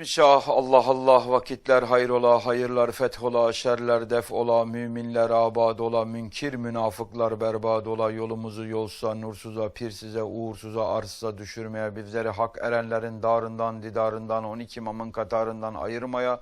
Bismillah, Allah Allah, vakitler hayrola, hayırlar fethola, şerler def ola, müminler abad ola, münkir münafıklar berbat ola, yolumuzu yolsuza, nursuza, pirsize, uğursuza, arsıza düşürmeye, bizleri hak erenlerin darından, didarından, 12 imamın katarından ayırmaya,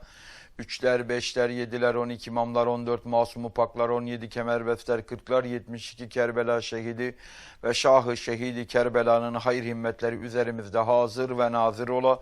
Üçler, beşler, yediler, on iki imamlar, on dört masumu paklar, on yedi kemerbestler, kırklar, yetmiş iki Kerbela şehidi ve şahı şehidi Kerbela'nın hayır himmetleri üzerimizde hazır ve nazır ola.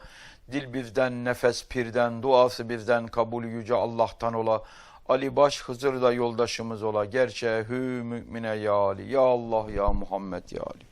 Dil bizden, nefes pirden, duası bizden, kabul yüce Allah'tan ola. Ali Baş Hızır da yoldaşımız ola. Gerçeğe hü mümine ya Ali. Ya Allah ya Muhammed ya Ali.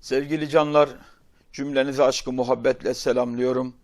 Sevgili canlar, cümlenizi aşkı muhabbetle selamlıyorum.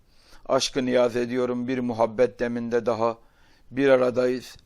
Aşkı niyaz ediyorum. Bir muhabbet deminde daha bir aradayız.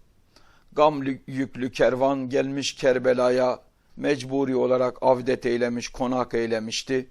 Gam yüklü kervan gelmiş Kerbela'ya mecburi olarak avdet eylemiş, konak eylemişti.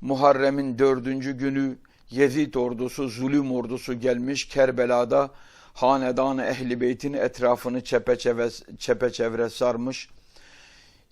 Muharrem'in dördüncü günü Yezid ordusu, zulüm ordusu gelmiş Kerbela'da hanedan ehli beytin etrafını çepeçevre, çepeçevre sarmış.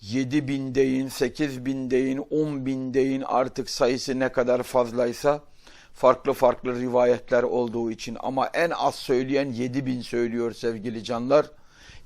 7 bin deyin, 8 bin deyin, 10 bin artık sayısı ne kadar fazlaysa farklı farklı rivayetler olduğu için ama en az söyleyen 7 bin söylüyor sevgili canlar.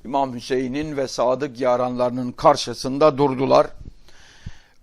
İmam Hüseyin'in ve Sadık yaranlarının karşısında durdular.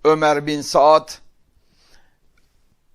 Ömer bin Saad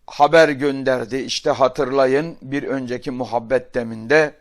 haber gönderdi. İşte hatırlayın bir önceki muhabbet deminde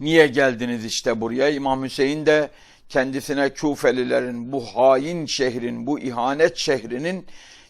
niye geldiniz işte buraya? İmam Hüseyin de kendisine Kufelilerin bu hain şehrin, bu ihanet şehrinin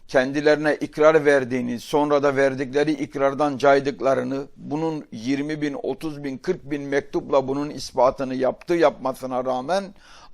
kendilerine ikrar verdiğini, sonra da verdikleri ikrardan caydıklarını, bunun 20 bin, 30 bin, 40 bin mektupla bunun ispatını yaptı yapmasına rağmen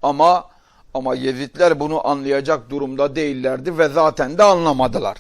ama ama Yezidler bunu anlayacak durumda değillerdi ve zaten de anlamadılar.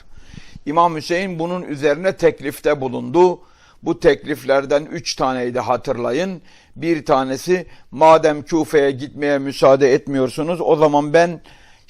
İmam Hüseyin bunun üzerine teklifte bulundu. Bu tekliflerden üç taneydi hatırlayın. Bir tanesi madem Küfe'ye gitmeye müsaade etmiyorsunuz o zaman ben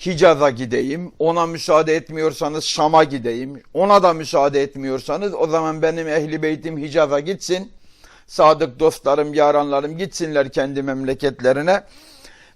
Hicaz'a gideyim. Ona müsaade etmiyorsanız Şam'a gideyim. Ona da müsaade etmiyorsanız o zaman benim ehli beytim Hicaz'a gitsin. Sadık dostlarım, yaranlarım gitsinler kendi memleketlerine.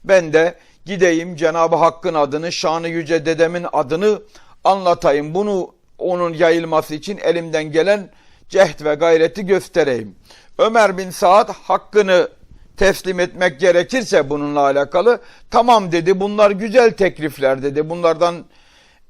Ben de gideyim Cenab-ı Hakk'ın adını, şanı yüce dedemin adını anlatayım. Bunu onun yayılması için elimden gelen cehd ve gayreti göstereyim. Ömer bin Saad hakkını teslim etmek gerekirse bununla alakalı tamam dedi bunlar güzel teklifler dedi. Bunlardan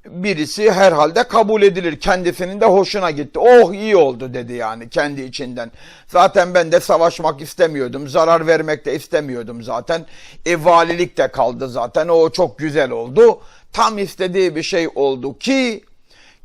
birisi herhalde kabul edilir. Kendisinin de hoşuna gitti. Oh iyi oldu dedi yani kendi içinden. Zaten ben de savaşmak istemiyordum. Zarar vermek de istemiyordum zaten. E valilik de kaldı zaten. O çok güzel oldu. Tam istediği bir şey oldu ki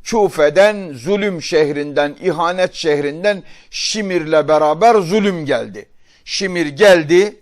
Küfe'den, zulüm şehrinden, ihanet şehrinden Şimir'le beraber zulüm geldi. Şimir geldi.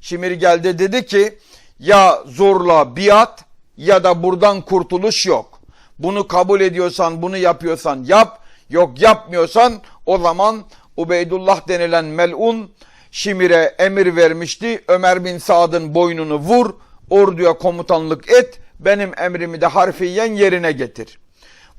Şimir geldi dedi ki ya zorla biat ya da buradan kurtuluş yok. Bunu kabul ediyorsan, bunu yapıyorsan yap. Yok yapmıyorsan o zaman Ubeydullah denilen melun Şimir'e emir vermişti. Ömer bin Saad'ın boynunu vur, orduya komutanlık et, benim emrimi de harfiyen yerine getir.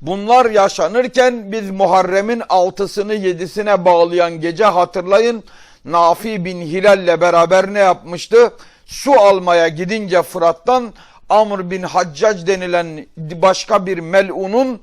Bunlar yaşanırken biz Muharrem'in altısını yedisine bağlayan gece hatırlayın. Nafi bin Hilal'le beraber ne yapmıştı? Su almaya gidince Fırat'tan Amr bin Haccac denilen başka bir melunun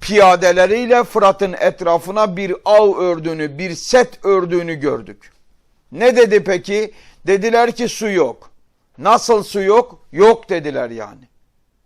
piyadeleriyle Fırat'ın etrafına bir av ördüğünü, bir set ördüğünü gördük. Ne dedi peki? Dediler ki su yok. Nasıl su yok? Yok dediler yani.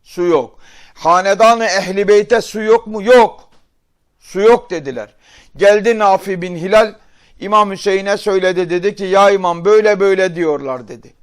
Su yok. Hanedanı ehli beyte su yok mu? Yok. Su yok dediler. Geldi Nafi bin Hilal İmam Hüseyin'e söyledi dedi ki ya imam böyle böyle diyorlar dedi.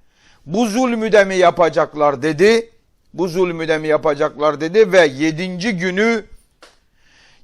Bu zulmü de mi yapacaklar dedi. Bu zulmü de mi yapacaklar dedi ve yedinci günü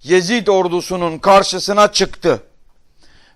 Yezid ordusunun karşısına çıktı.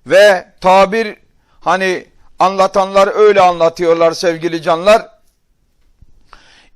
Ve tabir hani anlatanlar öyle anlatıyorlar sevgili canlar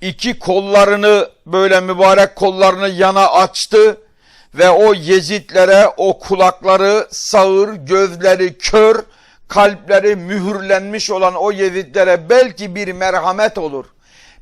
iki kollarını böyle mübarek kollarını yana açtı ve o Yezidlere o kulakları sağır, gözleri kör, kalpleri mühürlenmiş olan o Yezidlere belki bir merhamet olur.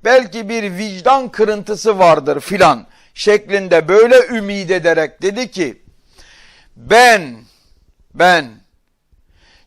Belki bir vicdan kırıntısı vardır filan şeklinde böyle ümit ederek dedi ki ben ben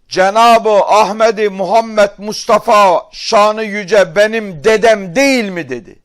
Cenab-ı Ahmedi Muhammed Mustafa şanı yüce benim dedem değil mi dedi.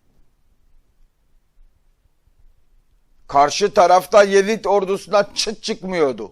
Karşı tarafta Yezid ordusuna çıt çıkmıyordu.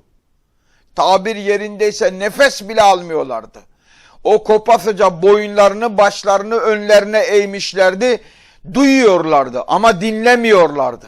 Tabir yerindeyse nefes bile almıyorlardı. O kopasıca boyunlarını, başlarını önlerine eğmişlerdi. Duyuyorlardı ama dinlemiyorlardı.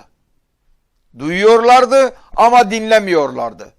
Duyuyorlardı ama dinlemiyorlardı.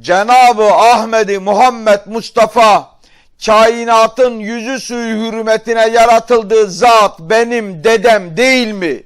Cenab-ı Ahmedi Muhammed Mustafa kainatın yüzü suyu hürmetine yaratıldığı zat benim dedem değil mi?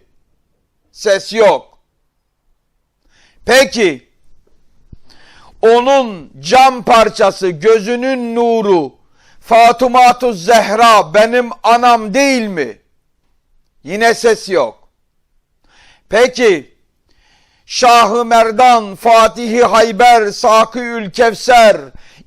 Ses yok. Peki onun cam parçası, gözünün nuru, Fatıma-tu Zehra benim anam değil mi? Yine ses yok. Peki Şahı Merdan, Fatihi Hayber, Sakıül Kevser,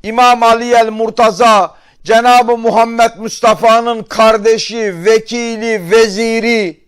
İmam Ali el Murtaza, Cenab-ı Muhammed Mustafa'nın kardeşi, vekili, veziri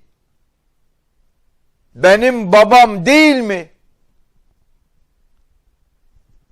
benim babam değil mi?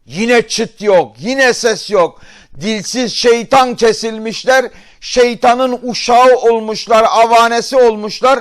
Yine çıt yok, yine ses yok. Dilsiz şeytan kesilmişler, şeytanın uşağı olmuşlar, avanesi olmuşlar.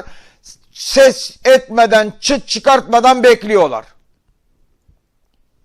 Ses etmeden, çıt çıkartmadan bekliyorlar.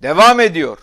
Devam ediyor.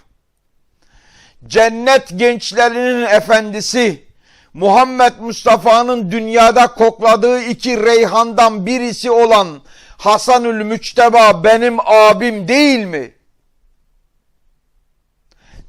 Cennet gençlerinin efendisi Muhammed Mustafa'nın dünyada kokladığı iki reyhandan birisi olan Hasanül Müçteba benim abim değil mi?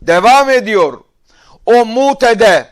Devam ediyor. O Mute'de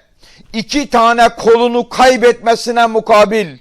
iki tane kolunu kaybetmesine mukabil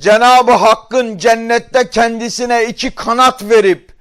Cenab-ı Hakk'ın cennette kendisine iki kanat verip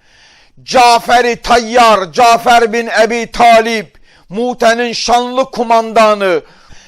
Cafer-i Tayyar, Cafer bin Ebi Talip, Mute'nin şanlı kumandanı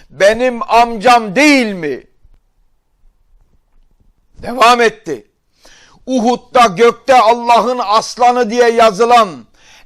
benim amcam değil mi? Devam etti. Uhud'da gökte Allah'ın aslanı diye yazılan,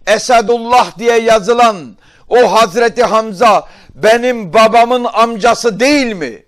Esedullah diye yazılan o Hazreti Hamza benim babamın amcası değil mi?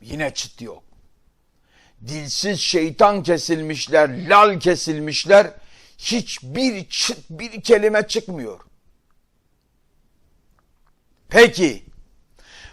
Yine çıt yok. Dilsiz şeytan kesilmişler, lal kesilmişler. Hiçbir çıt bir kelime çıkmıyor. Peki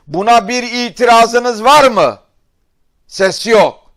buna bir itirazınız var mı? Ses yok.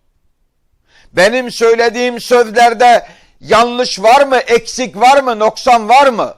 Benim söylediğim sözlerde yanlış var mı, eksik var mı, noksan var mı?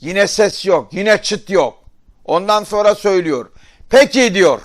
Yine ses yok, yine çıt yok. Ondan sonra söylüyor. Peki diyor.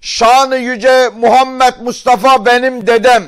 Şanı yüce Muhammed Mustafa benim dedem.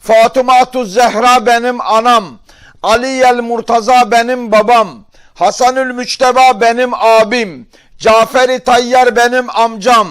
Fatıma Zehra benim anam. Ali el Murtaza benim babam. Hasanül Müçteba benim abim. Cafer-i Tayyar benim amcam.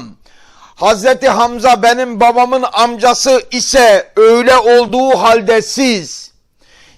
Hazreti Hamza benim babamın amcası ise öyle olduğu halde siz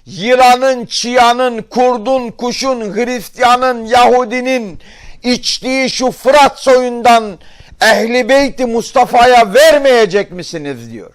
yılanın, çıyanın, kurdun, kuşun, Hristiyanın, Yahudinin içtiği şu Fırat soyundan Ehli Beyti Mustafa'ya vermeyecek misiniz diyor.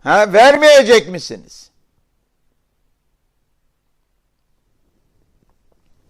Ha, vermeyecek misiniz?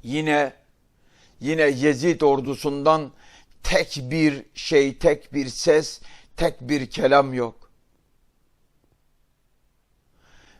Yine yine Yezid ordusundan tek bir şey, tek bir ses, tek bir kelam yok.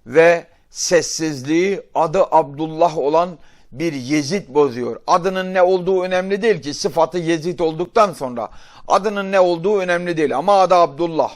Ve sessizliği adı Abdullah olan bir Yezid bozuyor. Adının ne olduğu önemli değil ki sıfatı Yezid olduktan sonra adının ne olduğu önemli değil ama adı Abdullah.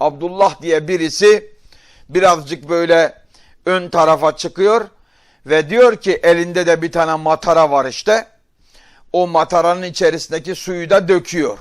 Abdullah diye birisi birazcık böyle ön tarafa çıkıyor ve diyor ki elinde de bir tane matara var işte. O mataranın içerisindeki suyu da döküyor.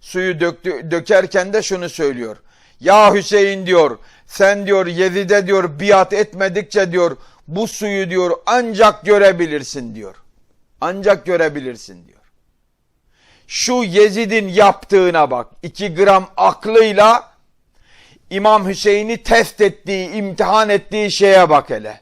Suyu döktü, dökerken de şunu söylüyor. Ya Hüseyin diyor sen diyor Yezid'e diyor biat etmedikçe diyor bu suyu diyor ancak görebilirsin diyor. Ancak görebilirsin diyor. Şu Yezid'in yaptığına bak. iki gram aklıyla İmam Hüseyin'i test ettiği, imtihan ettiği şeye bak hele.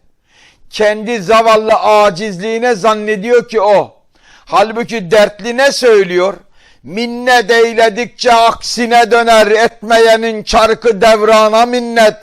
Kendi zavallı acizliğine zannediyor ki o. Halbuki dertli ne söylüyor? Minnet eyledikçe aksine döner etmeyenin çarkı devrana minnet.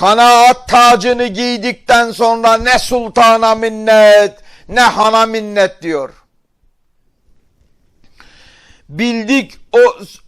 Kanaat tacını giydikten sonra ne sultana minnet ne hana minnet diyor. Bildik o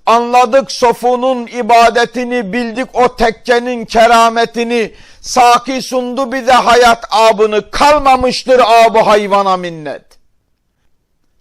anladık sofunun ibadetini bildik o tekkenin kerametini saki sundu bize hayat abını kalmamıştır abı hayvana minnet.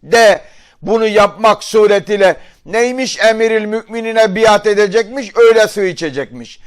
De bunu yapmak suretiyle neymiş emiril müminine biat edecekmiş öyle su içecekmiş.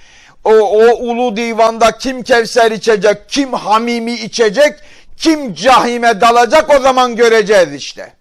O, o ulu divanda kim Kevser içecek, kim hamimi içecek, kim cahime dalacak o zaman göreceğiz işte.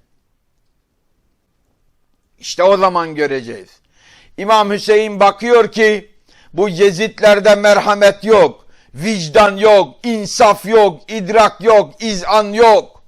İşte o zaman göreceğiz. İmam Hüseyin bakıyor ki bu Yezidlerde merhamet yok, vicdan yok, insaf yok, idrak yok, izan yok.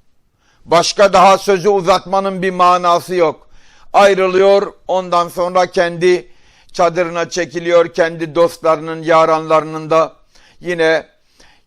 Başka daha sözü uzatmanın bir manası yok. Ayrılıyor ondan sonra kendi çadırına çekiliyor. Kendi dostlarının, yaranlarının da yine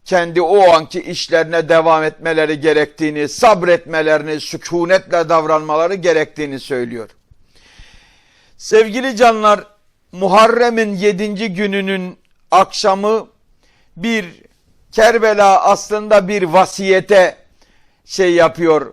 kendi o anki işlerine devam etmeleri gerektiğini, sabretmelerini, sükunetle davranmaları gerektiğini söylüyor. Sevgili canlar, Muharrem'in yedinci gününün akşamı bir Kerbela aslında bir vasiyete şey yapıyor,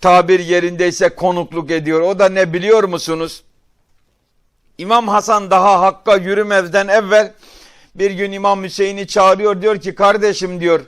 tabir yerindeyse konukluk ediyor. O da ne biliyor musunuz? İmam Hasan daha Hakk'a yürümezden evvel bir gün İmam Hüseyin'i çağırıyor diyor ki kardeşim diyor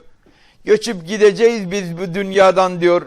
göçüp gideceğiz biz bu dünyadan diyor.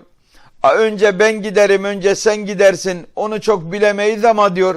Önce ben giderim önce sen gidersin onu çok bilemeyiz ama diyor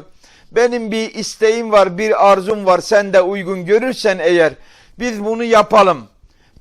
benim bir isteğim var bir arzum var sen de uygun görürsen eğer biz bunu yapalım.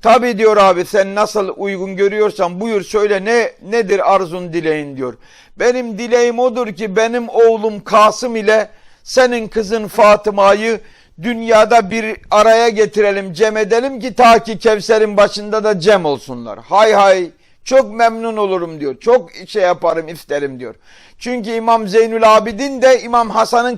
Tabi diyor abi sen nasıl uygun görüyorsan buyur söyle ne nedir arzun dileğin diyor. Benim dileğim odur ki benim oğlum Kasım ile senin kızın Fatıma'yı dünyada bir araya getirelim, cem edelim ki ta ki Kevser'in başında da cem olsunlar. Hay hay çok memnun olurum diyor. Çok şey yaparım isterim diyor. Çünkü İmam Zeynül Abidin de İmam Hasan'ın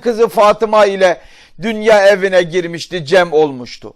kızı Fatıma ile dünya evine girmişti, cem olmuştu.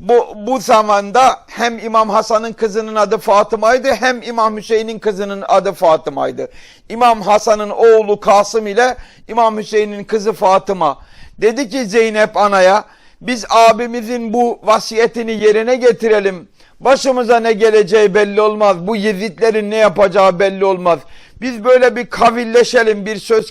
Bu, bu zamanda hem İmam Hasan'ın kızının adı Fatıma'ydı hem İmam Hüseyin'in kızının adı Fatıma'ydı. İmam Hasan'ın oğlu Kasım ile İmam Hüseyin'in kızı Fatıma. Dedi ki Zeynep anaya biz abimizin bu vasiyetini yerine getirelim. Başımıza ne geleceği belli olmaz. Bu Yezidlerin ne yapacağı belli olmaz. Biz böyle bir kavilleşelim, bir söz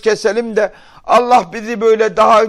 keselim de Allah bizi böyle daha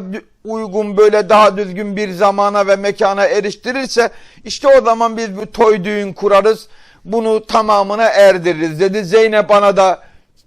uygun, böyle daha düzgün bir zamana ve mekana eriştirirse işte o zaman biz bir toy düğün kurarız. Bunu tamamına erdiririz dedi. Zeynep ana da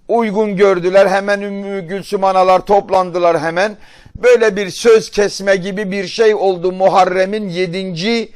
uygun gördüler. Hemen Ümmü Gülsüm analar toplandılar hemen. Böyle bir söz kesme gibi bir şey oldu Muharrem'in yedinci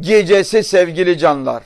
gecesi sevgili canlar.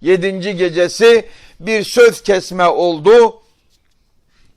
Yedinci gecesi bir söz kesme oldu.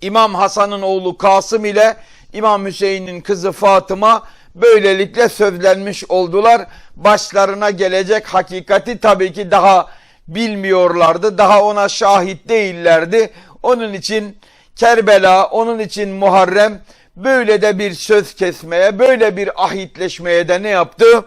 İmam Hasan'ın oğlu Kasım ile İmam Hüseyin'in kızı Fatıma böylelikle sözlenmiş oldular. Başlarına gelecek hakikati tabii ki daha bilmiyorlardı. Daha ona şahit değillerdi. Onun için Kerbela, onun için Muharrem böyle de bir söz kesmeye, böyle bir ahitleşmeye de ne yaptı?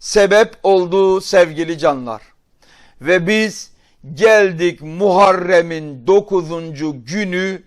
Sebep oldu sevgili canlar. Ve biz geldik Muharrem'in dokuzuncu günü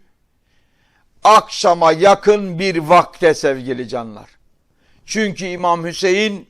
akşama yakın bir vakte sevgili canlar. Çünkü İmam Hüseyin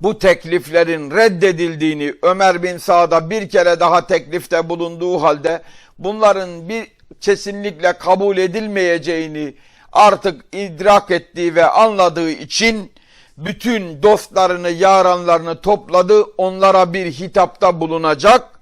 bu tekliflerin reddedildiğini Ömer bin Sa'da bir kere daha teklifte bulunduğu halde bunların bir kesinlikle kabul edilmeyeceğini artık idrak ettiği ve anladığı için bütün dostlarını, yaranlarını topladı. Onlara bir hitapta bulunacak.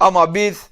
Ama biz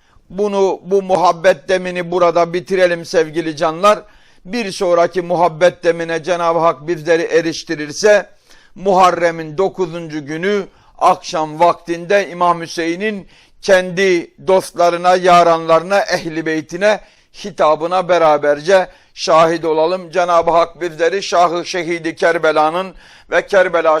bunu bu muhabbet demini burada bitirelim sevgili canlar. Bir sonraki muhabbet demine Cenab-ı Hak bizleri eriştirirse Muharrem'in 9. günü akşam vaktinde İmam Hüseyin'in kendi dostlarına, yaranlarına, ehli beytine hitabına beraberce şahit olalım. Cenab-ı Hak bizleri Şahı Şehidi Kerbela'nın ve Kerbela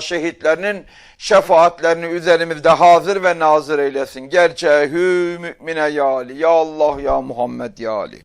şehitlerinin şefaatlerini üzerimizde hazır ve nazır eylesin. Gerçeğü mümine ya Ali, ya Allah ya Muhammed ya Ali.